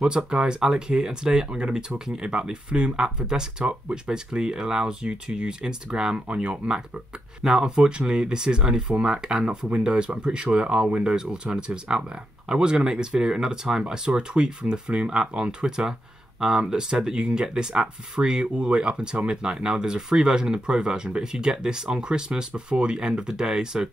What's up guys, Alec here and today I'm going to be talking about the Flume app for desktop which basically allows you to use Instagram on your MacBook. Now unfortunately this is only for Mac and not for Windows but I'm pretty sure there are Windows alternatives out there. I was going to make this video another time but I saw a tweet from the Flume app on Twitter um, that said that you can get this app for free all the way up until midnight. Now there's a free version and the pro version, but if you get this on Christmas before the end of the day, so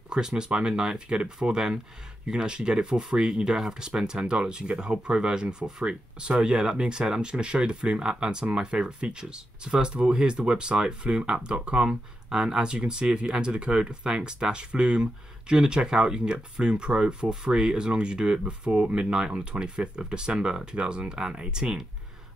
Christmas by midnight, if you get it before then, you can actually get it for free and you don't have to spend $10. You can get the whole pro version for free. So yeah, that being said, I'm just going to show you the Flume app and some of my favorite features. So first of all, here's the website flumeapp.com and as you can see, if you enter the code thanks-flume during the checkout, you can get Flume Pro for free as long as you do it before midnight on the 25th of December 2018.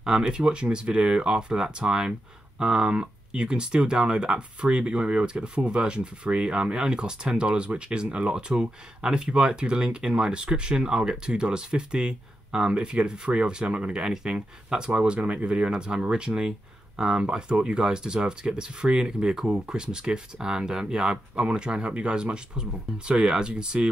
Um, if you're watching this video after that time, um, you can still download the app for free, but you won't be able to get the full version for free. Um, it only costs $10, which isn't a lot at all. And if you buy it through the link in my description, I'll get $2.50. Um, if you get it for free, obviously I'm not going to get anything. That's why I was going to make the video another time originally. Um, but I thought you guys deserve to get this for free and it can be a cool Christmas gift. And um, yeah, I, I want to try and help you guys as much as possible. So yeah, as you can see,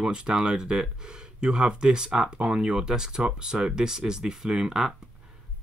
once you've downloaded it, you'll have this app on your desktop. So this is the Flume app.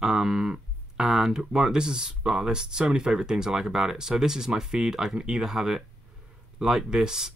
Um, and one, this is, well, there's so many favorite things I like about it. So this is my feed. I can either have it like this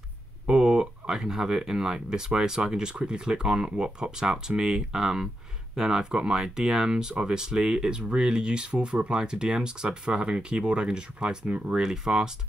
or I can have it in like this way. So I can just quickly click on what pops out to me. Um, then I've got my DMs, obviously. It's really useful for replying to DMs because I prefer having a keyboard. I can just reply to them really fast.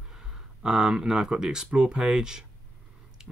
Um, and then I've got the explore page.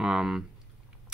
Um,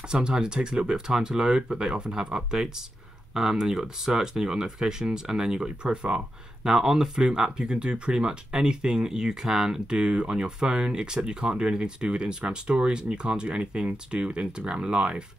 sometimes it takes a little bit of time to load, but they often have updates. Um, then you've got the search, then you've got notifications, and then you've got your profile. Now, on the Flume app, you can do pretty much anything you can do on your phone, except you can't do anything to do with Instagram stories, and you can't do anything to do with Instagram Live.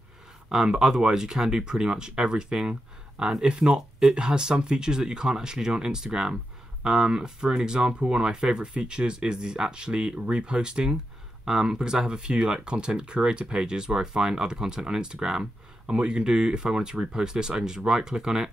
Um, but otherwise, you can do pretty much everything. And if not, it has some features that you can't actually do on Instagram. Um, for an example, one of my favorite features is the actually reposting. Um, because I have a few like content curator pages where I find other content on Instagram. And what you can do if I wanted to repost this, I can just right click on it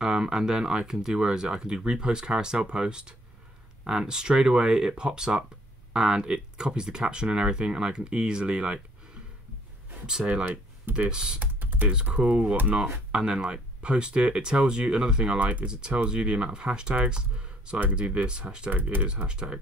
um, and then I can do, where is it? I can do repost carousel post and straight away it pops up and it copies the caption and everything and I can easily like say like this is cool, whatnot, and then like post it. It tells you, another thing I like is it tells you the amount of hashtags. So I could do this hashtag is hashtag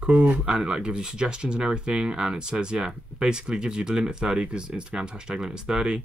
cool and it like gives you suggestions and everything and it says yeah basically gives you the limit 30 because Instagram's hashtag limit is 30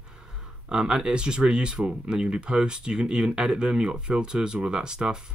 um, and it's just really useful. And then you can do posts, you can even edit them, you got filters, all of that stuff.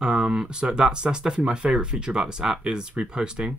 Um, so that's that's definitely my favorite feature about this app is reposting.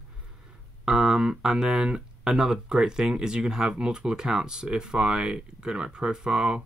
Um, and then another great thing is you can have multiple accounts. If I go to my profile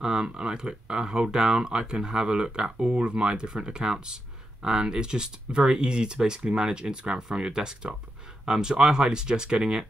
um, and I click uh, hold down, I can have a look at all of my different accounts, and it's just very easy to basically manage Instagram from your desktop. Um, so I highly suggest getting it.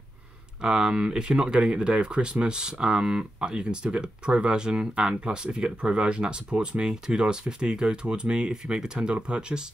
Um, if you're not getting it the day of Christmas, um, uh, you can still get the pro version, and plus, if you get the pro version, that supports me. Two dollars fifty go towards me if you make the ten dollar purchase.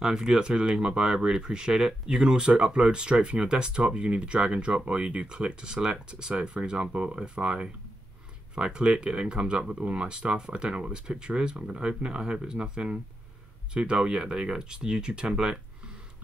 Um, if you do that through the link in my bio, I really appreciate it. You can also upload straight from your desktop. You can either drag and drop, or you do click to select. So, for example, if I if I click, it then comes up with all my stuff. I don't know what this picture is, but I'm going to open it. I hope it's nothing. So, oh yeah, there you go. Just the YouTube template.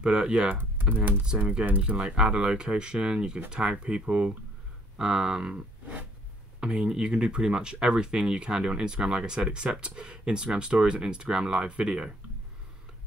But uh, yeah, and then same again. You can like add a location. You can tag people. Um, I mean, you can do pretty much everything you can do on Instagram, like I said, except Instagram Stories and Instagram Live Video.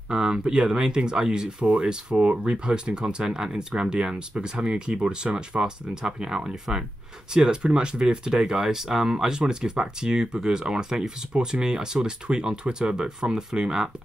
Um, but yeah, the main things I use it for is for reposting content and Instagram DMs because having a keyboard is so much faster than tapping it out on your phone. So yeah, that's pretty much the video for today, guys. Um, I just wanted to give back to you because I want to thank you for supporting me. I saw this tweet on Twitter, but from the Flume app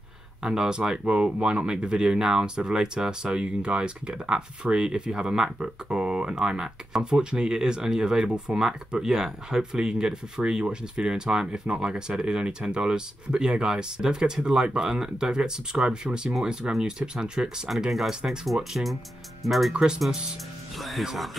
and I was like, well, why not make the video now instead of later so you guys can get the app for free if you have a MacBook or an iMac. Unfortunately, it is only available for Mac, but yeah, hopefully you can get it for free. You watch this video in time. If not, like I said, it is only $10. But yeah, guys, don't forget to hit the like button. Don't forget to subscribe if you want to see more Instagram news, tips, and tricks. And again, guys, thanks for watching. Merry Christmas. Peace out.